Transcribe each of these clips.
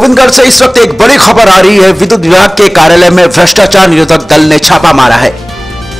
गोविंदगढ़ से इस वक्त एक बड़ी खबर आ रही है। विद्युत विभाग के कार्यालय में भ्रष्टाचार निरोधक दल ने छापा मारा है।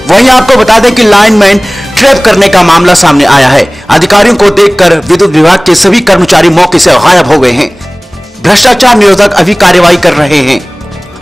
वहीं आपको बता दें कि लाइनमैन ट्रैप करने का मामला सामने आया है। अधिकारियों को देखकर विद्युत विभाग के सभी कर्मचारी मौके से गायब हो गए हैं। भ्रष्टाचार निरोधक अभी कार्यवाही कर रहे हैं।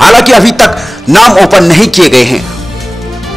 हालाँकि अभी तक नाम ओपन नहीं किए गए हैं।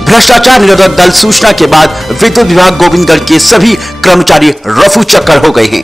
भ्रष्टाचार निरोधक दल सूचना के बाद विद्युत विभाग गोविंदगढ़ के सभी कर्मचारी रफू चक्कर हो गए हैं।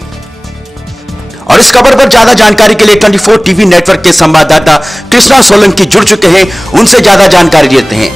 और इस खबर पर ज़्यादा जानकारी के लिए 24 टीवी नेटवर्क के संवाददाता कृष्णा सोलंकी जुड़ चुके हैं। उनसे ज़्यादा जानकारी देते हैं।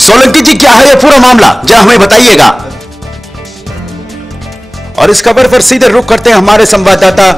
सोलंकी जी क्या है ये पूरा मामला? जरा हमें बताइएगा। और इस खबर पर सीधे रुख करते हैं हमारे संवाददाता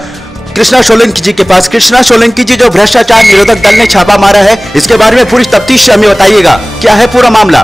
कृष्णा सोलंकी जी के पास। कृष्णा सोलंकी जी जो भ्रष्टाचार निरोधक दल ने छापा मारा है इसके बारे में पूरी तफ्तीश हमें बताइएगा। क्या है पूरा मामला?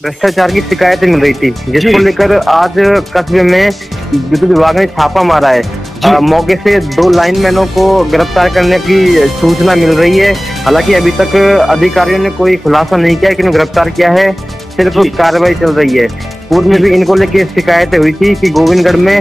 भ्रष्टाचार की शिकायतें मिल रही थी जिसको लेकर आज कस्बे में विद्युत विभाग ने छापा मारा है आ, मौके से दो लाइनमैनों को गिरफ़्तार करने की सूचना मिल रही है। हालाँकि अभी तक अधिकारियों ने कोई खुलासा नहीं किया कि गिरफ़्तार किया है सिर्फ़ कार्रवाई चल रही है। पूर्व में भी इनको लेके शिकायतें हुई थी कि गोविंदगढ़ में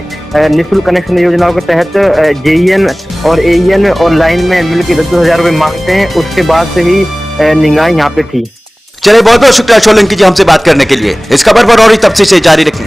निःशुल्क कनेक्शन योजनाओं के तहत जेईएन और एईएन और लाइनमैन मिलकर दस दस हज़ार रुपये मांगते हैं। उसके बाद से ही निगाह यहाँ पे थी। चलिए बहुत बहुत शुक्रिया सोलंकी जी हमसे बात करने के लिए। इस खबर पर और ही तफ्तीश से जारी रखें।